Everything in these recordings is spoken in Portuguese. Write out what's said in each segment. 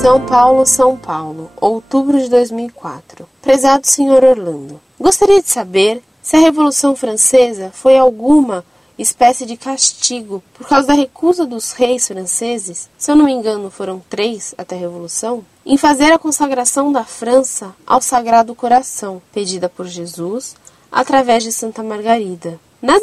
São Paulo, São Paulo, outubro de 2004. Prezado Senhor Orlando, gostaria de saber se a Revolução Francesa foi alguma espécie de castigo por causa da recusa dos reis franceses, se eu não me engano foram três até a Revolução, em fazer a consagração da França ao Sagrado Coração, pedida por Jesus através de Santa Margarida. Nas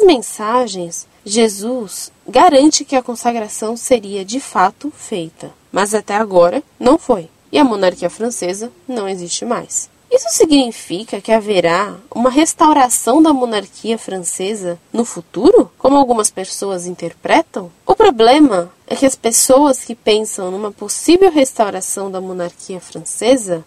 mensagens, Jesus garante que a consagração seria de fato feita, mas até agora não foi, e a monarquia francesa não existe mais. Isso significa que haverá uma restauração da monarquia francesa no futuro, como algumas pessoas interpretam? O problema é que as pessoas que pensam numa possível restauração da monarquia francesa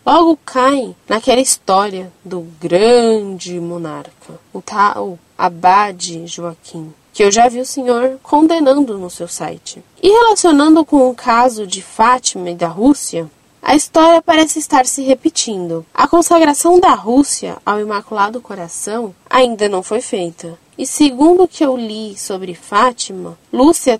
logo caem naquela história do grande monarca, o tal Abade Joaquim que eu já vi o senhor condenando no seu site. E relacionando com o caso de Fátima e da Rússia, a história parece estar se repetindo. A consagração da Rússia ao Imaculado Coração ainda não foi feita. E segundo o que eu li sobre Fátima, Lúcia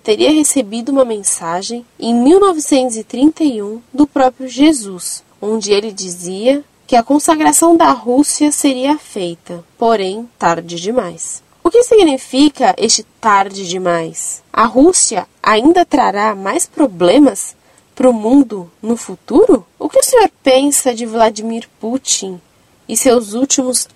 teria recebido uma mensagem em 1931 do próprio Jesus, onde ele dizia que a consagração da Rússia seria feita, porém tarde demais. O que significa este tarde demais? A Rússia ainda trará mais problemas para o mundo no futuro? O que o senhor pensa de Vladimir Putin e seus últimos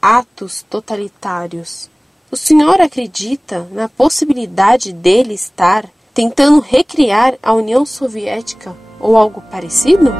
atos totalitários? O senhor acredita na possibilidade dele estar tentando recriar a União Soviética ou algo parecido?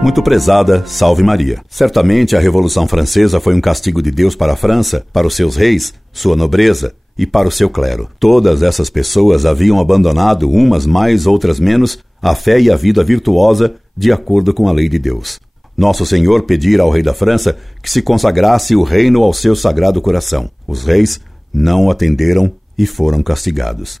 Muito prezada, salve Maria. Certamente a Revolução Francesa foi um castigo de Deus para a França, para os seus reis, sua nobreza e para o seu clero. Todas essas pessoas haviam abandonado, umas mais, outras menos, a fé e a vida virtuosa de acordo com a lei de Deus. Nosso Senhor pedira ao rei da França que se consagrasse o reino ao seu sagrado coração. Os reis não atenderam e foram castigados.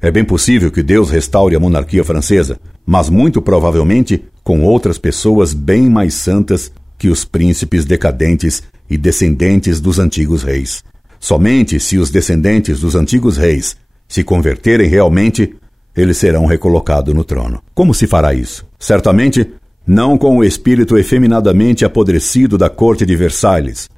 É bem possível que Deus restaure a monarquia francesa, mas muito provavelmente com outras pessoas bem mais santas que os príncipes decadentes e descendentes dos antigos reis. Somente se os descendentes dos antigos reis se converterem realmente, eles serão recolocados no trono. Como se fará isso? Certamente não com o espírito efeminadamente apodrecido da corte de Versalhes,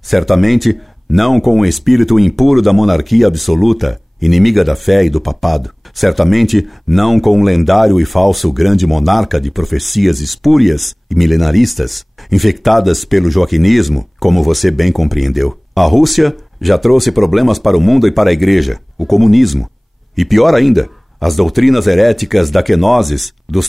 certamente não com o espírito impuro da monarquia absoluta, inimiga da fé e do papado, certamente não com um lendário e falso grande monarca de profecias espúrias e milenaristas, infectadas pelo joaquinismo, como você bem compreendeu. A Rússia já trouxe problemas para o mundo e para a igreja, o comunismo. E pior ainda, as doutrinas heréticas da kenosis dos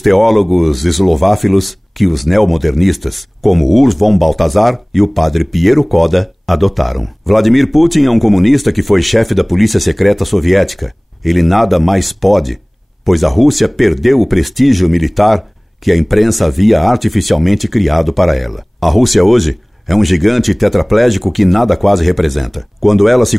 teólogos eslováfilos que os neomodernistas, como Urs von Baltazar e o padre Piero Koda, adotaram. Vladimir Putin é um comunista que foi chefe da polícia secreta soviética. Ele nada mais pode, pois a Rússia perdeu o prestígio militar que a imprensa havia artificialmente criado para ela. A Rússia hoje é um gigante tetraplégico que nada quase representa. Quando ela se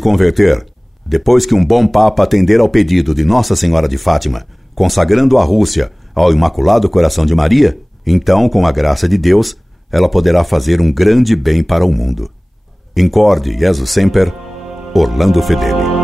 converter, depois que um bom Papa atender ao pedido de Nossa Senhora de Fátima, consagrando a Rússia ao Imaculado Coração de Maria, então, com a graça de Deus, ela poderá fazer um grande bem para o mundo. Incorde Jesus Semper, Orlando Fedeli.